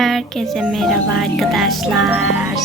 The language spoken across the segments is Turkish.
Herkese merhaba arkadaşlar.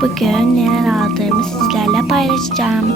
Bugün neler aldığımı sizlerle paylaşacağım.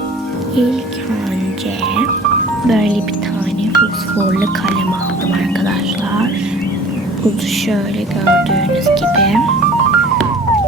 İlk önce böyle bir tane fosforlu kalem aldım arkadaşlar. Ucu şöyle gördüğünüz gibi.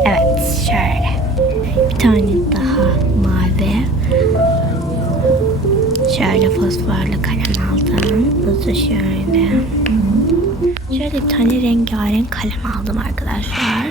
Evet şöyle. Bir tane daha mavi. Şöyle fosforlu kalem aldım. Ucu şöyle. Şöyle bir tane rengarenk kalem aldım arkadaşlar.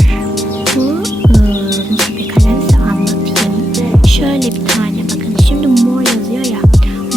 Bu ıı, nasıl bir kalem size anlatayım. Şöyle bir tane bakın şimdi mor yazıyor ya.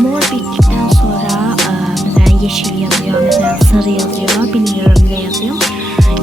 Mor bittikten sonra ıı, mesela yeşil yazıyor, mesela sarı yazıyor. Bilmiyorum ne yazıyor.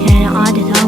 Yani adeta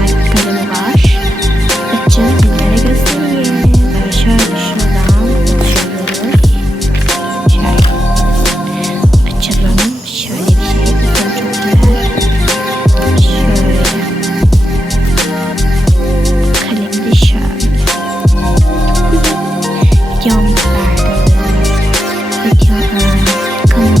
Thank you.